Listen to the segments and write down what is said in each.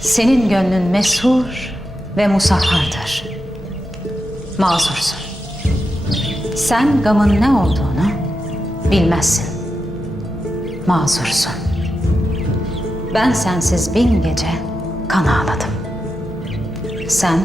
Senin gönlün meshur ve musahhardır. Mazursun. Sen gamın ne olduğunu bilmezsin. Mazursun. Ben sensiz bin gece kan ağladım. Sen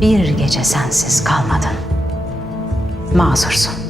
bir gece sensiz kalmadın. Mazursun.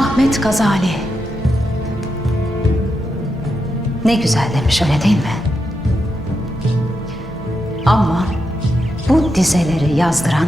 Ahmet Gazali. Ne güzel demiş öyle değil mi? Ama bu dizeleri yazdıran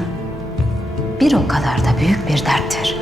bir o kadar da büyük bir derttir.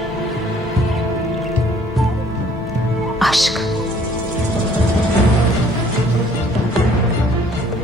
Aşk.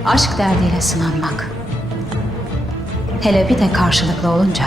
Aşk derdiyle sınanmak. Hele bir de karşılıklı olunca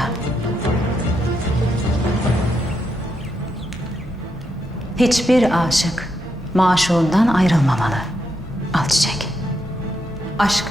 Hiçbir aşık maşuğundan ayrılmamalı. Al çiçek. Aşk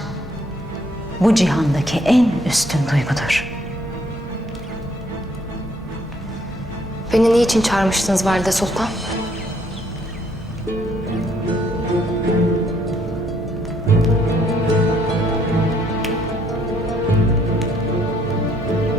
bu cihandaki en üstün duygudur. Beni niçin çağırmıştınız Valide Sultan?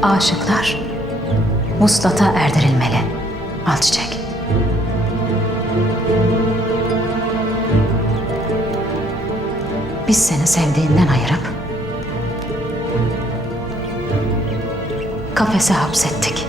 Aşıklar vuslata erdirilmeli. Al çiçek. Biz seni sevdiğinden ayırıp kafese hapsettik.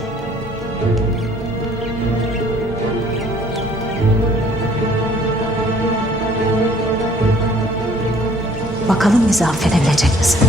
Bakalım bizi affedebilecek misin?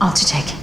Al çiçek.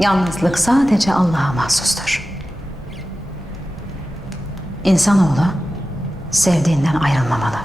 Yalnızlık sadece Allah'a mahsustur. İnsanoğlu sevdiğinden ayrılmamalı.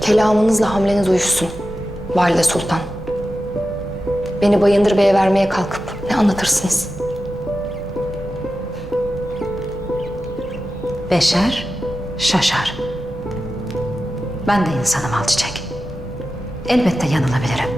Kelamınızla hamleniz uyuşsun Valide Sultan. Beni Bayındır Bey'e vermeye kalkıp ne anlatırsınız? Beşer, şaşar. Ben de insanım al çiçek. Elbette yanılabilirim.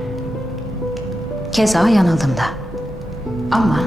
Keza yanıldım da. Ama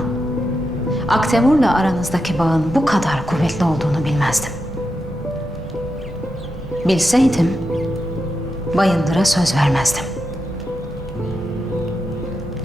Aktemur'la aranızdaki bağın bu kadar kuvvetli olduğunu bilmezdim. Bilseydim Bayındır'a söz vermezdim.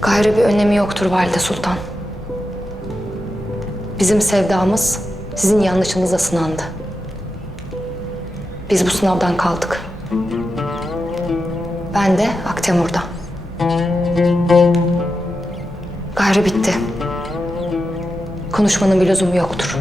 Gayrı bir önemi yoktur Valide Sultan. Bizim sevdamız sizin yanlışınızla sınandı. Biz bu sınavdan kaldık. Ben de Aktemur'da. Gayrı bitti. Konuşmanın bir lüzumu yoktur.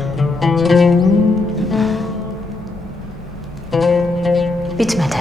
Bitmedi.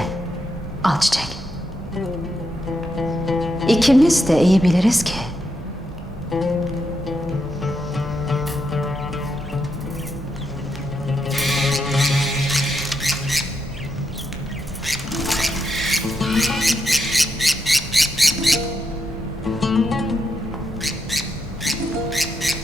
Al çiçek. İkimiz de iyi biliriz ki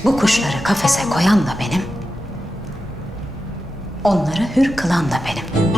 bu kuşları kafese koyan da benim. Onları hür kılan da benim.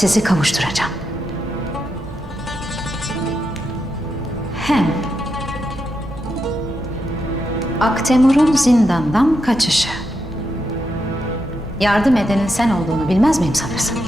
Sizi kavuşturacağım. Hem Aktemur'un zindandan kaçışı. Yardım edenin sen olduğunu bilmez miyim sanırsın?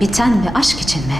Biten bir aşk için mi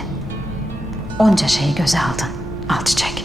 onca şeyi göze aldın? Al çiçek.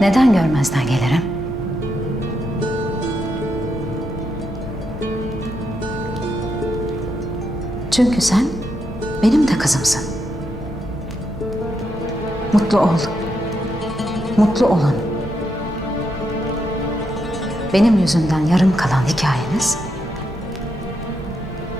Neden görmezden gelirim? Çünkü sen benim de kızımsın. Mutlu ol. Mutlu olun. Benim yüzümden yarım kalan hikayeniz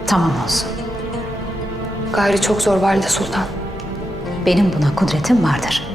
tamam olsun. Gayrı çok zor Valide Sultan. Benim buna kudretim vardır.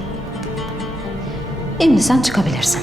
Şimdi sen çıkabilirsin.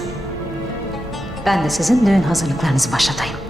Ben de sizin düğün hazırlıklarınızı başlatayım.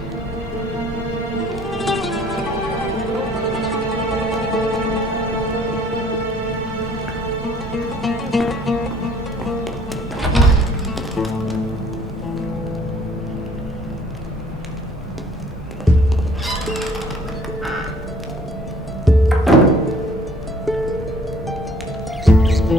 Al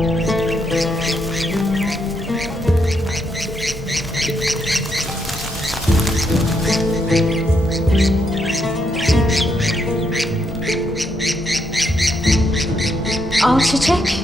çiçek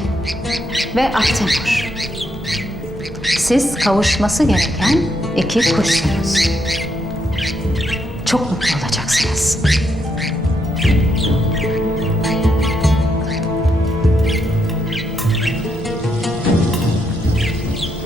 ve Aktemur. Siz kavuşması gereken iki kuşsunuz.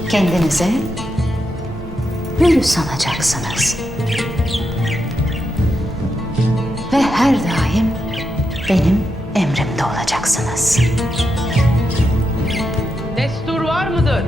Kendinize hür sanacaksınız. Ve her daim benim emrimde olacaksınız. Destur var mıdır?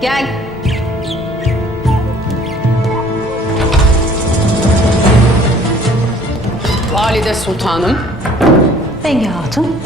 Gel. Valide Sultanım, Bengi Hatun,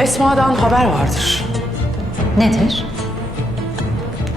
Esma'dan haber vardır. nedir?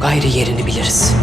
Gayri yerini biliriz.